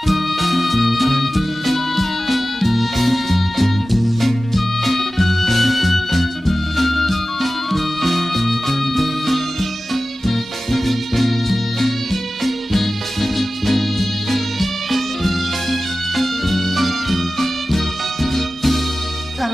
ถ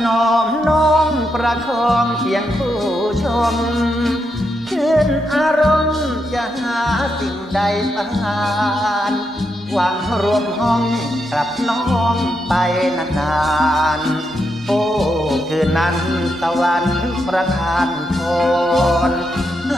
นอมน้องประคองเพียงผู้ชมชื่นอารมณ์จะหาสิ่งใดปาน หวังรวมห้องกลับน้องไปนานๆ โอ้คืนนั้นตะวันประทานพร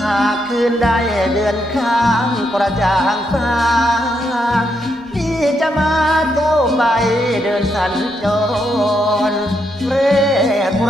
หากคืนได้เดือนข้างประจ่างฟ้าพี่จะมาเจ้าไปเดินสัญจร เร่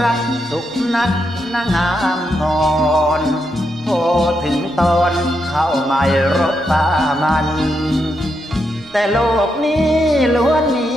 รักสุขนักนางงามนอนพอถึงตอนเข้าไม่รถตามัน แต่โลกนี้ล้วนมี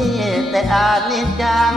แต่อานิจัง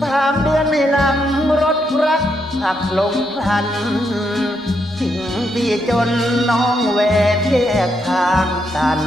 สามเดือนในหลังรถรักหักลงพลัน ถึงพี่จนน้องแหวกแยกทางตัน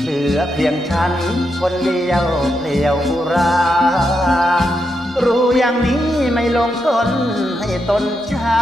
เหลือเพียงฉันคนเดียวเปลี่ยวุรา รู้อย่างนี้ไม่ลงต้นให้ตนช้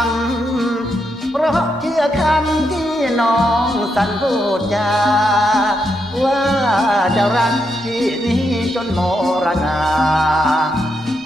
ำเพราะเชื่อคำที่น้องสันพูดจา จะรักที่นี้จนโมรณา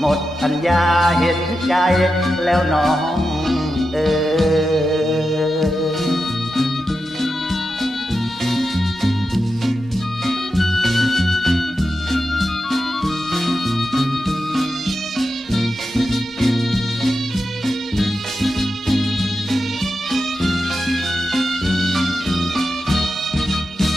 หมดปัญญาเห็นใจแล้วน้องเออ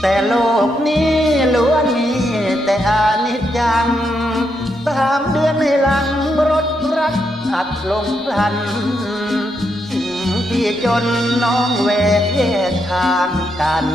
แต่โลกนี้ รักหักลงพลันถึงพี่จนน้องแหวกแยกทางกัน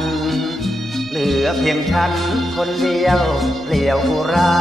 เหลือเพียงฉันคนเดียวเปลี่ยวอุรา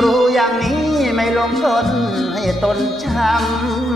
รู้อย่างนี้ไม่ลงทนให้ตนช้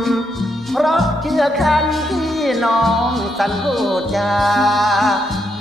ำเพราะเชื่อคันที่น้องสันพูดจา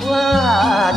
ว่า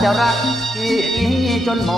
จะรักที่นี้จนม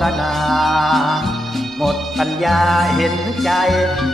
รณา หมดปัญญาเห็นใจ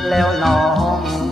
แล้วน้อง